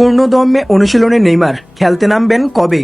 পূর্ণদমে অনুশীলনে নেইমার খেলতে নামবেন কবে?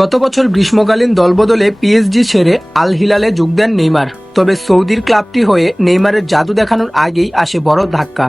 গত বছর গ্রীষ্মকালীন দলবদলে পিএসজি ছেড়ে আল হিলালে যোগ দেন নেইমার, তবে সৌদির ক্লাবটি হয়ে নেইমারের জাদু দেখানোর আগেই আসে বড় ধাক্কা।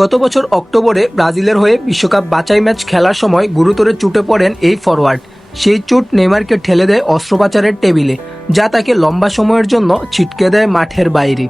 গত বছর অক্টোবরে ব্রাজিলের হয়ে বিশ্বকাপ বাছাই ম্যাচ খেলার সময় গুরুতরে চুটে পড়েন এই ফরওয়ার্ড সেই চোট নেইমারকে ঠেলে দেয় অস্ত্রোপাচারের টেবিলে, যা তাকে লম্বা সময়ের জন্য ছিটকে দেয় মাঠের বাইরে।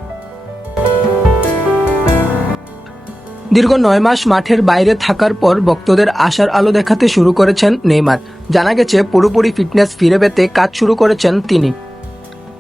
দীর্ঘ নয় মাস মাঠের বাইরে থাকার পর ভক্তদের আশার আলো দেখাতে শুরু করেছেন নেইমার। জানা গেছে, পুরোপুরি ফিটনেস ফিরে পেতে কাজ শুরু করেছেন তিনি।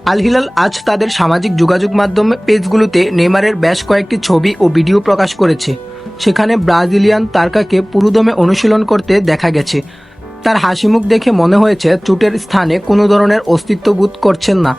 আল হিলাল আজ তাদের সামাজিক যোগাযোগ মাধ্যম পেজগুলোতে নেইমারের বেশ কয়েকটি ছবি ও ভিডিও প্রকাশ করেছে। সেখানে ব্রাজিলিয়ান তারকাকে পুরুদমে অনুশীলন করতে দেখা গেছে। তার হাসিমুখ দেখে মনে হয়েছে, চুটের স্থানে কোনো ধরনের অস্তিত্ব বোধ করছেন না।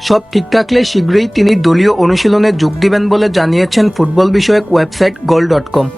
সব ঠিক থাকলে শীঘ্রই তিনি দলীয় অনুশীলনে যোগ দিবেন বলে জানিয়েছেন ফুটবল বিষয়ক ওয়েবসাইট গোল ডট কম।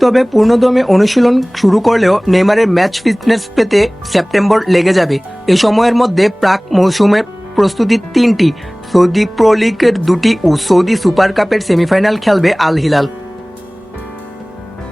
তবে পূর্ণদমে অনুশীলন শুরু করলেও নেইমারের ম্যাচ ফিটনেস পেতে সেপ্টেম্বর লেগে যাবে। এ সময়ের মধ্যে প্রাক মৌসুমের প্রস্তুতির তিনটি, সৌদি প্রো লিগের দুটি ও সৌদি সুপার কাপের সেমিফাইনাল খেলবে আল হিলাল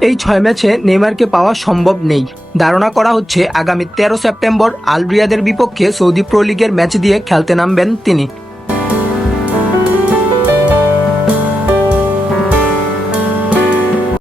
এই ছয় ম্যাচে নেইমারকে পাওয়া সম্ভব নেই। ধারণা করা হচ্ছে, আগামী তেরো সেপ্টেম্বর আলব্রিয়াদের বিপক্ষে সৌদি প্রো লিগের ম্যাচ দিয়ে খেলতে নামবেন তিনি।